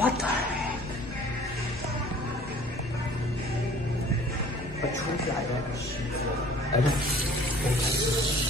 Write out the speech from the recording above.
What the heck? I truly I do? I don't.